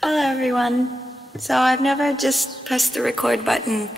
Hello, everyone. So I've never just pressed the record button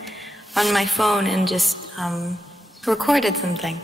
on my phone and just um, recorded something.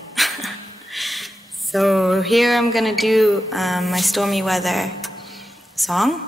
so here I'm gonna do um, my stormy weather song.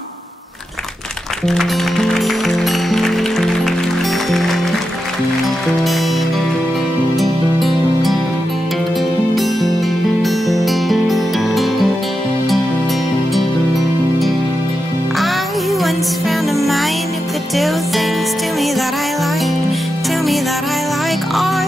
That I like. I,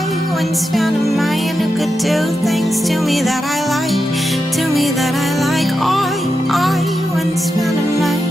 I once found a man who could do things to me that I like, to me that I like. I, I once found a man.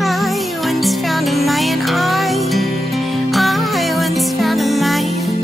I once found a man. I, I once found a man.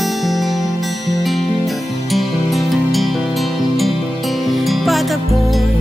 But the boys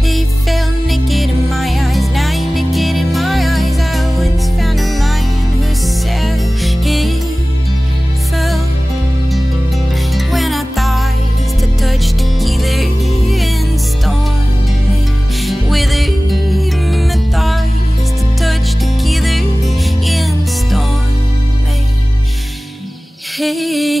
Hey,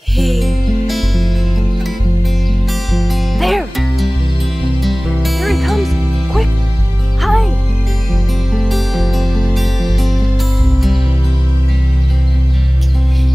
hey. There! There he comes! Quick! Hide!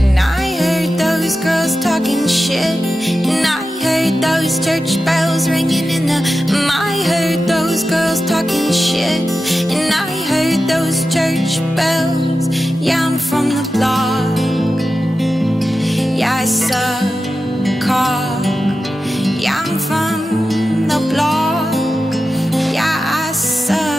And I heard those girls talking shit. And I heard those church bells ringing in the. I heard those girls talking shit.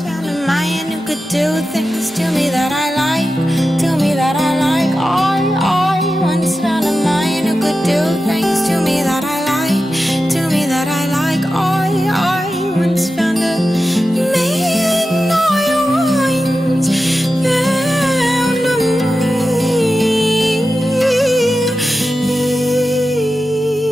Once found a man who could do things to me that I like, to me that I like. I, I once found a man who could do things to me that I like, to me that I like. I, I once found a man. I once found a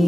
I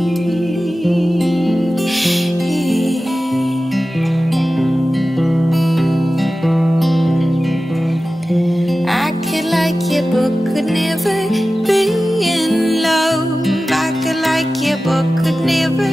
like you, but could never be in love. I could like you, but could never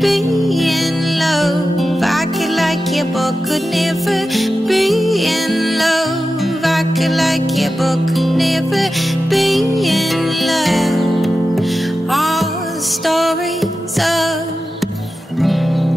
be in love. I could like you, but could never be in love. I could like you, but could never be in love. All the stories of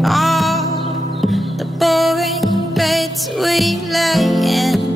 all the boring beds we lay in.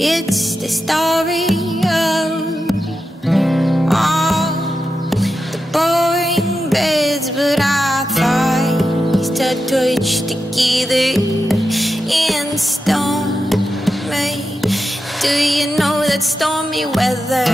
It's the story of all the boring beds, but our thighs to touch together in stormy. Do you know that stormy weather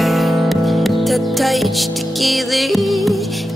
to touch together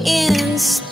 in stormy?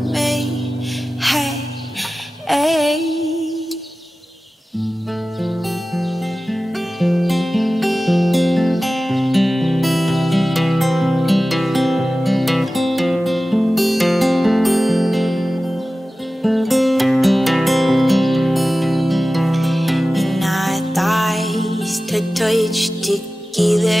To touch together.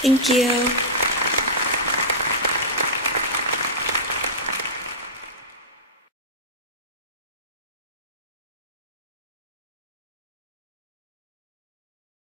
Thank you.